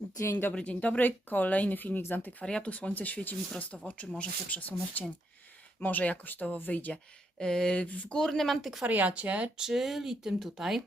Dzień dobry, dzień dobry. Kolejny filmik z antykwariatu. Słońce świeci mi prosto w oczy, może się przesunę w cień. Może jakoś to wyjdzie. Yy, W górnym antykwariacie, czyli tym tutaj,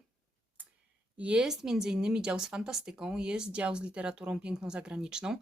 jest między innymi dział z fantastyką, jest dział z literaturą piękną zagraniczną,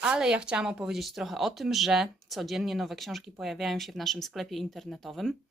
ale ja chciałam opowiedzieć trochę o tym, że codziennie nowe książki pojawiają się w naszym sklepie internetowym.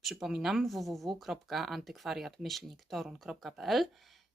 Przypominam www.antykwariat-torun.pl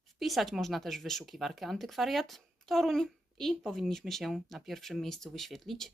Wpisać można też w wyszukiwarkę antykwariat Toruń i powinniśmy się na pierwszym miejscu wyświetlić.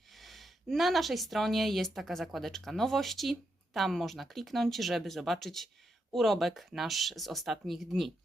Na naszej stronie jest taka zakładeczka nowości. Tam można kliknąć, żeby zobaczyć urobek nasz z ostatnich dni.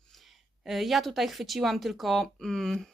Y, Ja tutaj chwyciłam tylko mm,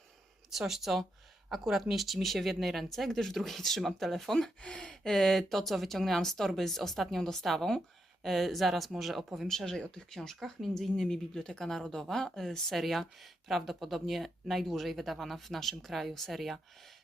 coś, co akurat mieści mi się w jednej ręce, gdyż w drugiej trzymam telefon. Y, To, co wyciągnęłam z torby z ostatnią dostawą. Y, Zaraz może opowiem szerzej o tych książkach, między innymi Biblioteka Narodowa, y, seria prawdopodobnie najdłużej wydawana w naszym kraju, seria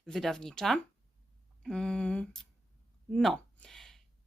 wydawnicza. Mm, No,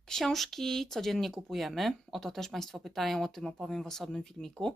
książki codziennie kupujemy, o to też Państwo pytają, o tym opowiem w osobnym filmiku.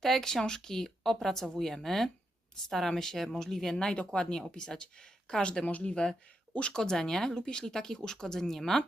Te książki opracowujemy, staramy się możliwie najdokładniej opisać każde możliwe uszkodzenie lub jeśli takich uszkodzeń nie ma,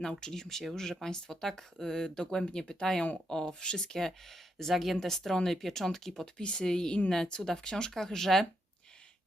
nauczyliśmy się już, że Państwo tak y, dogłębnie pytają o wszystkie zagięte strony, pieczątki, podpisy i inne cuda w książkach, że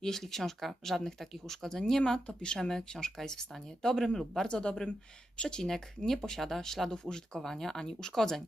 jeśli książka żadnych takich uszkodzeń nie ma, to piszemy, książka jest w stanie dobrym lub bardzo dobrym. Przecinek nie posiada śladów użytkowania ani uszkodzeń,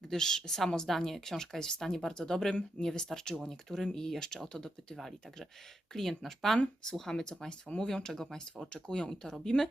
gdyż samo zdanie książka jest w stanie bardzo dobrym nie wystarczyło niektórym i jeszcze o to dopytywali. Także klient nasz pan, słuchamy co Państwo mówią, czego Państwo oczekują i to robimy.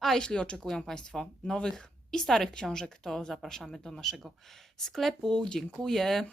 A jeśli oczekują Państwo nowych i starych książek, to zapraszamy do naszego sklepu. Dziękuję.